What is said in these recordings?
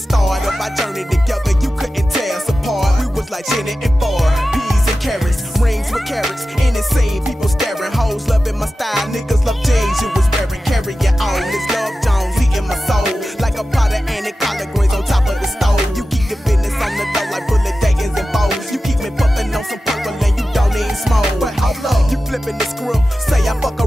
start of our journey together, you couldn't tear us apart. We was like Jenny and Bar, peas and carrots, rings with karats. In the scene, people staring, hoes loving my style, niggas love jeans. You was wearing, carry your own. This love Jones eating my soul like a pot of anti collard greens on top of the stove. You keep the business on the dough like bullet Daytons and Vogues. You keep me puffing on some purple and you don't even smoke. But hold up, you flipping the script, say I fuck a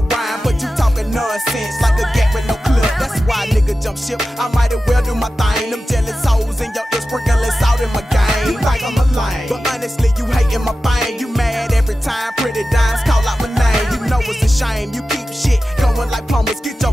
rhyme, but you talking nonsense like Why nigga jump ship. I might as well do my thing. Them jealous hoes in your ear sprinkling salt in my game. You think I'm a lame, but honestly you hating my fame. You mad every time pretty dimes call out my name. You know it's a shame. You keep shit going like plumbers. Get your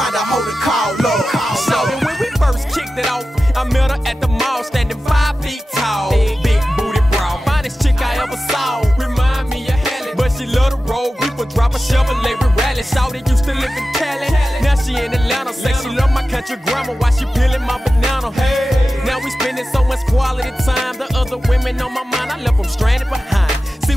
find a hoe to call up. Call So when we first kicked it off, I met her at the mall, standing five feet tall. Big, big booty brown, finest chick I ever saw. Remind me of Halle, but she love the road. Reaper drop a Chevrolet with rally. Shawty used to live in Cali, now she in Atlanta. Say she love my country grandma while she peeling my banana. Hey, now we spending so much quality time. The other women on my mind, I left them stranded behind. See,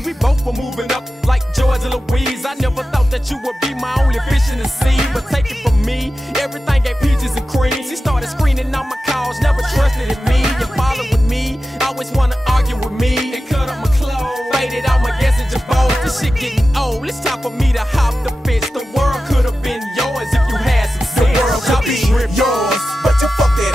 we both were moving up like George and Louise. I never thought that you would be my only fish in the sea. But take it from me, everything ain't peaches and cream. She started screening all my calls, never trusted in me. You following me, always wanna argue with me. And cut up my clothes, faded out my guess your balls. This shit getting old, it's time for me to hop the fence. The world could have been yours if you had some The world could be yours, but you fucked it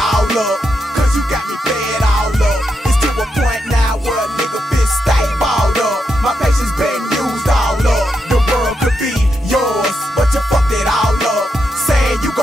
all up. Cause you got me fed all up. It's to a point now where a nigga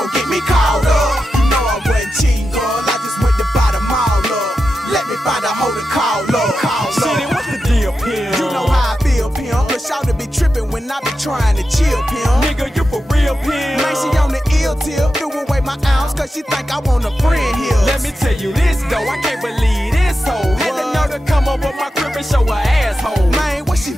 Gon' get me called up. You know I wasn't cheating, girl. I just went to buy them all up. Let me find a hoe to call up. Call up. and what's the deal, pimp? You know how I feel, pimp. But shout to be tripping when I be trying to chill, pimp. Nigga, you for real, pimp? Man, she on the ill tip, threw away my ounce, cause she think I want a friend here. Let me tell you this though, I can't believe this hoe. Had the nerve to come over my crib and show her asshole. Man, what she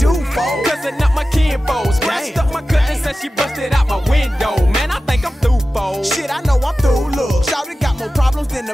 do for? Cousin up my kinfolk. Scratched Damn. up my cousin, said she busted out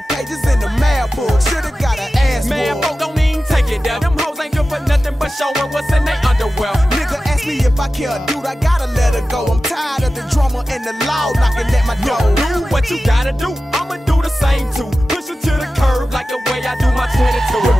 pages in the math book. Should've got an ass Man, folk don't even take it there. Them hoes ain't good for nothing but showing what's in their underwear. Nigga ask me if I care, dude. I gotta let her go. I'm tired of the drama and the law knocking at my door. do what you gotta do. I'ma do the same too. Push it to the curb like the way I do my 22.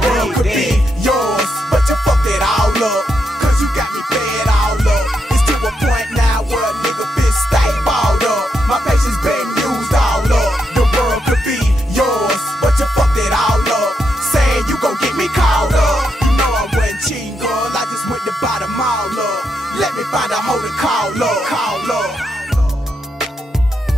Find the to call up. Call.